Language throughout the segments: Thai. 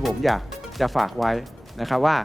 ที่ผมอยากจะฝากไว้นะครับว่า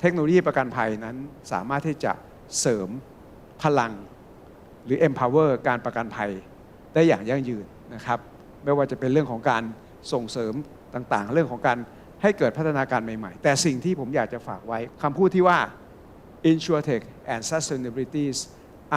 เทคโนโลยีประกันภัยนั้นสามารถที่จะเสริมพลังหรือ empower การประกันภัยได้อย่างยั่งยืนนะครับ ไม่ว่าจะเป็นเรื่องของการส่งเสริมต่างๆ เรื่องของการให้เกิดพัฒนาการใหม่ๆ แต่สิ่งที่ผมอยากจะฝากไว้คำพูดที่ว่า InsurTech and sustainabilities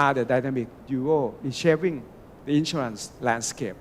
are the dynamic duo reshaping the insurance landscape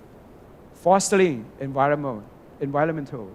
fostering environment environmental,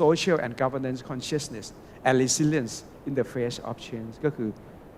social and governance consciousness and resilience in the face of change ก็คือ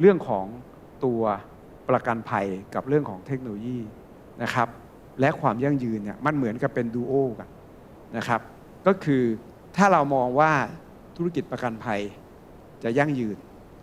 เรื่องของตัวประกันภัยกับเรื่องของเทคโนโลยีนะครับ และความยั่งยืนเนี่ยมันเหมือนกับเป็นดูโอกันนะครับ ก็คือถ้าเรามองว่าธุรกิจประกันภัยจะยั่งยืน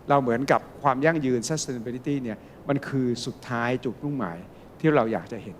เราเหมือนกับความยั่งยืน sustainability เนี่ยมันคือสุดท้ายจุดมุ่งหมายที่เราอยากจะเห็น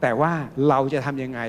แต่ว่าเราจะทำยังไง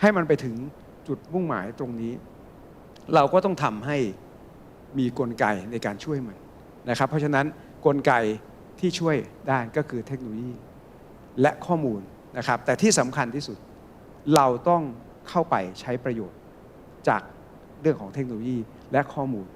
ให้มันไปถึงจุดมุ่งหมายตรงนี้ เราก็ต้องทำให้มีกลไกในการช่วยมันนะครับ เพราะฉะนั้นกลไกที่ช่วยได้ก็คือเทคโนโลยีและข้อมูลนะครับ แต่ที่สำคัญที่สุดเราต้องเข้าไปใช้ประโยชน์จากเรื่องของเทคโนโลยีและข้อมูล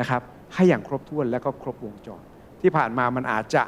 นะครับให้อย่างครบถ้วนและก็ครบวงจร ที่ผ่านมามันอาจจะ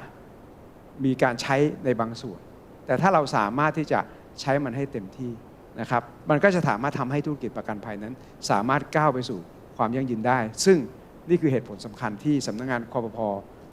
มีการใช้ในบางส่วน แต่ถ้าเราสามารถที่จะใช้มันให้เต็มที่ นะครับมันก็จะสามารถทำให้ธุรกิจประกันภัยนั้น สามารถก้าวไปสู่ความยั่งยืนได้ ซึ่งนี่คือเหตุผลสำคัญที่สำนักงานคอปพ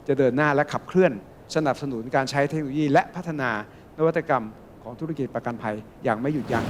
จะเดินหน้าและขับเคลื่อน สนับสนุนการใช้เทคโนโลยี และพัฒนานวัตกรรมของธุรกิจประกันภัยอย่างไม่หยุดยั้ง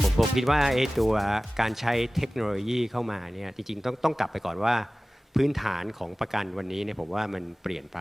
ผมผมคิดว่าไอ้ตัวการใช้เทคโนโลยีเข้ามาเนี่ยจริงๆต้องต้องกลับไปก่อนว่าพื้นฐานของประกันวันนี้เนี่ยผมว่ามันเปลี่ยนไป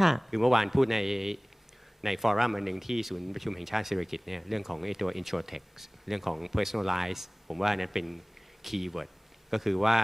ค่ะคือเมื่อวานพูดใน ในฟอรัมอันหนึ่งที่ศูนย์ประชุมแห่งชาติเศรษฐกิจเนี่ยเรื่องของไอ้ตัว insurtech เรื่องของ personalize ผมว่านั้นเป็นคีย์เวิร์ดก็คือว่า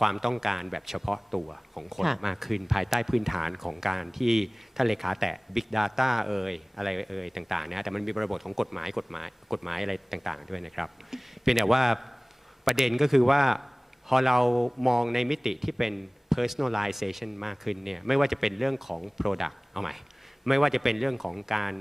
ความต้องการแบบเฉพาะตัวของคนค่ะมากขึ้นภายใต้พื้นฐานของการที่ท่านเลขาแตะ Big Data เอ่ยอะไรเอ่ยต่างๆนะแต่มันมีบริบทของกฎหมายกฎหมายกฎหมายอะไรต่างๆด้วยนะครับเพียงแต่ว่าประเด็นก็คือว่าพอเรามองในมิติที่เป็น personalization มากขึ้นเนี่ยไม่ว่าจะเป็นเรื่องของ product เอาใหม่ ไม่ว่าจะเป็นเรื่องของการ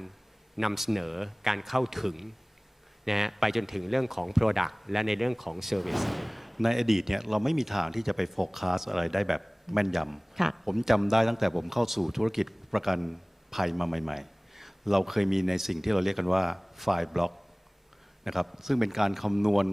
นำเสนอการเข้าถึงนะฮะไปจนถึงเรื่องของ product และในเรื่องของ service ในอดีตเนี่ยเราไม่มีทางที่จะไปโฟกัสอะไรได้แบบแม่นยค่ะำผมจำได้ตั้งแต่ผมเข้าสู่ธุรกิจประกันภัยมาใหม่ ๆ เราเคยมีในสิ่งที่เราเรียกกันว่าไฟล์บล็อกนะครับซึ่งเป็นการคำนวณ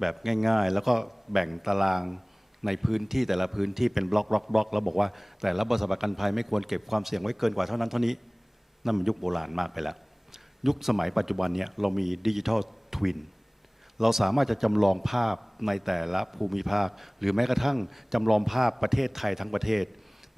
แบบง่าย ๆ แล้วก็แบ่งตาราง ในพื้นที่แต่ละพื้นที่เป็นบล็อกบล็อกบล็อกแล้วบอกว่าแต่ละบริษัทประกันภัยไม่ควรเก็บความเสี่ยงไว้เกินกว่าเท่านั้นเท่านี้นั่นมันยุคโบราณมากไปแล้ว ยุคสมัยปัจจุบันเนี่ยเรามีดิจิทัลทวินเราสามารถจะจำลองภาพในแต่ละภูมิภาค หรือแม้กระทั่งจำลองภาพประเทศไทยทั้งประเทศ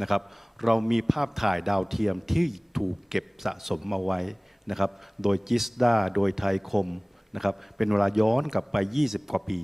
นะครับเรามีภาพถ่ายดาวเทียมที่ถูกเก็บสะสมมาไว้นะครับโดยจิสดาโดยไทยคมนะครับเป็นเวลาย้อนกลับไป 20 กว่าปี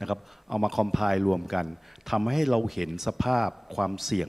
นะครับเอามาคอมไพล์รวมกันทำให้เราเห็นสภาพความเสี่ยง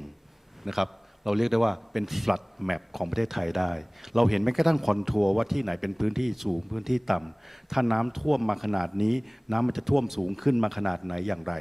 นะครับเราเรียกได้ว่าเป็น flood map ของประเทศไทยได้ เราเห็นแม้กระทั่งคอนทัวร์ว่าที่ไหนเป็นพื้นที่สูงพื้นที่ต่ำถ้าน้ำท่วมมาขนาดนี้ น้ำมันจะท่วมสูงขึ้นมาขนาดไหนอย่างไร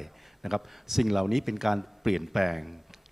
นะครับ สิ่งเหล่านี้เป็นการเปลี่ยนแปลง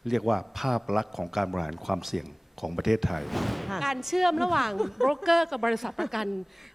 เรียกว่าภาพลักษณ์ของการบริหารความเสี่ยงของประเทศไทยค่ะการเชื่อมระหว่างโบรกเกอร์กับบริษัทประกัน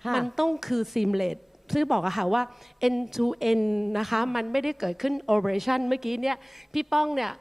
ค่ะมันต้องคือ seamless ซึ่ งบอกอะค่ะว่า end to end นะคะมันไม่ได้เกิดขึ้น operation เมื่อกี้เนี่ยพี่ป้องเนี่ย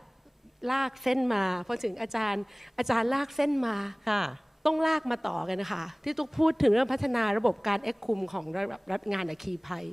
ลากเส้นมาพอถึงอาจารย์อาจารย์ลากเส้นมาค่ะต้องลากมาต่อกันนะคะที่ตุกพูดถึงเรื่องพัฒนาระบบการเอ็กคุมของระบบรับงานอัคคีภัย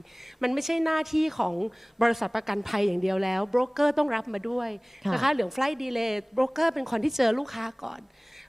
มันไม่ใช่หน้าที่ของบริษัทประกันภัยอย่างเดียวแล้วโบรกเกอร์ต้องรับมาด้วยค่ะนะคะเหลืองไฟล์ดีเลย์โบรกเกอร์เป็นคนที่เจอลูกค้าก่อน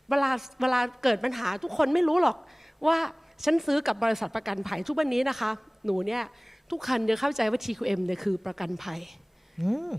เวลาเวลาเกิดปัญหาทุกคนไม่รู้หรอกว่า ฉันซื้อกับบริษัทประกันภัยทุกวันนี้นะคะ หนูเนี่ยทุกคันเนี่ยเข้าใจว่า TQM เนี่ยคือประกันภัยอืม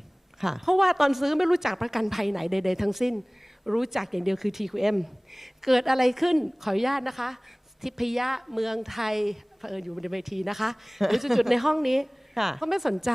ค่ะเพราะว่าตอนซื้อไม่รู้จักประกันภัยไหนใด ๆ ทั้งสิ้น รู้จักอย่างเดียวคือ TQM เกิดอะไรขึ้นขออนุญาตนะคะ ทิพยะเมืองไทยเผอิญอยู่บนเวทีนะคะหรือจุดๆในห้องนี้ค่ะเขาไม่สนใจ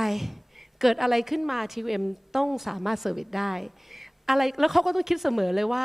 เกิดอะไรขึ้นมา TQM ต้องสามารถเซอร์วิสได้ อะไรแล้วเขาก็ต้องคิดเสมอเลยว่า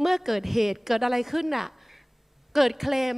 เมื่อเกิดเหตุเกิดอะไรขึ้นน่ะเกิดเคลม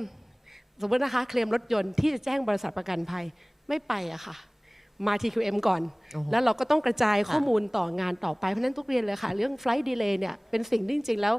สมมตินะคะเคลมรถยนต์ที่จะแจ้งบริษัทประกันภัยไม่ไปอะค่ะ มา TQM ก่อนโอ้โหแล้วเราก็ต้องกระจายค่ะข้อมูลต่องานต่อไป เพราะฉะนั้นทุกเรียนเลยค่ะ เรื่อง flight delay เนี่ยเป็นสิ่งที่จริง ๆ แล้ว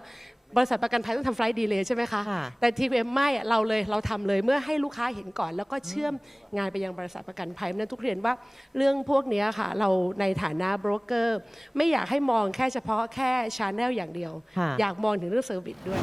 บริษัทประกันภัยต้องทำไฟล์ดีเลยใช่ไหมคะค่ะแต่ TQM ไม่อะเราเลยเราทำเลยเมื่อให้ลูกค้าเห็นก่อน แล้วก็เชื่อมงานไปยังบริษัทประกันภัยเพราะฉะนั้นทุกเรียนว่าเรื่องพวกเนี้ยค่ะ เราในฐานะโบรกเกอร์ไม่อยากให้มองแค่เฉพาะแค่ชาแนลอย่างเดียวค่ะอยากมองถึงเรื่องเซอร์วิสด้วย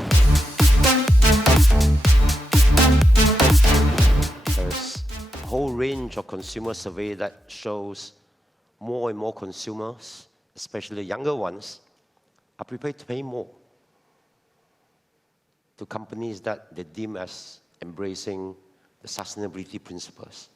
whole range of consumer survey that shows more and more consumers, especially younger ones, are prepared to pay more to companies that they deem as embracing the sustainability principles.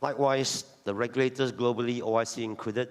Likewise, the regulators globally, OIC included,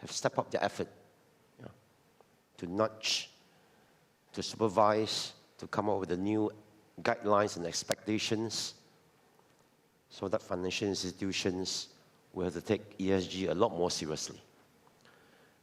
have stepped up their effort to nudge, to supervise, to come up with the new guidelines and expectations so that financial institutions will have to take ESG a lot more seriously.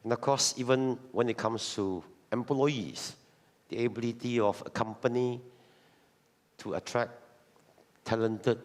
And of course, even when it comes to employees, the ability of a company to attract talented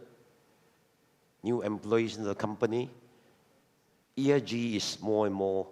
new employees into the company, ESG is more and more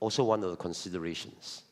also one of the considerations.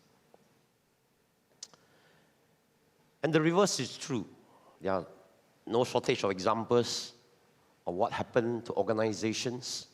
And the reverse is true. There are no shortage of examples of what happened to organizations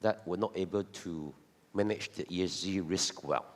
that were not able to manage the ESG risk well.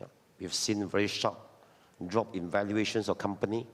Yeah. We've seen very sharp drop in valuations of company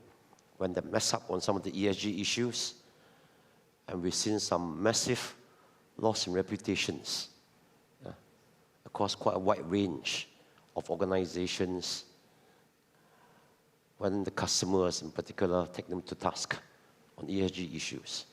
when they mess up on some of the ESG issues. And we've seen some massive loss in reputations yeah, across quite a wide range of organizations when the customers in particular take them to task on ESG issues.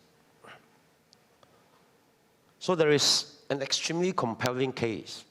So there is an extremely compelling case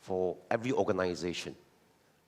for every organization,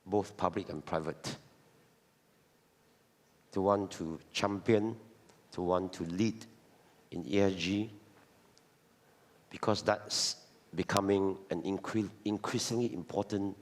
both public and private, to want to champion, to want to lead in ESG, because that's becoming an incre- increasingly important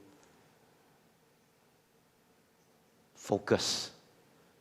focus.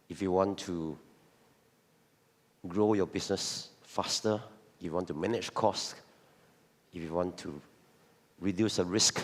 If you want to grow your business faster, if you want to manage costs, if you want to reduce the risk,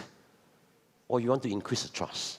or you want to increase the trust.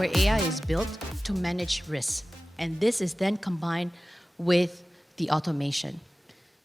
where AI is built to manage risk. And this is then combined with the automation.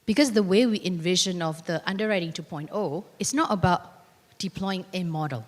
Because the way we envision of the underwriting 2.0 is not about deploying a model.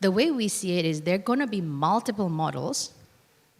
The way we see it is there are going to be multiple models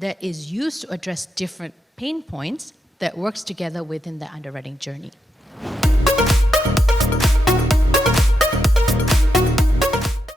that is used to address different pain points that works together within the underwriting journey.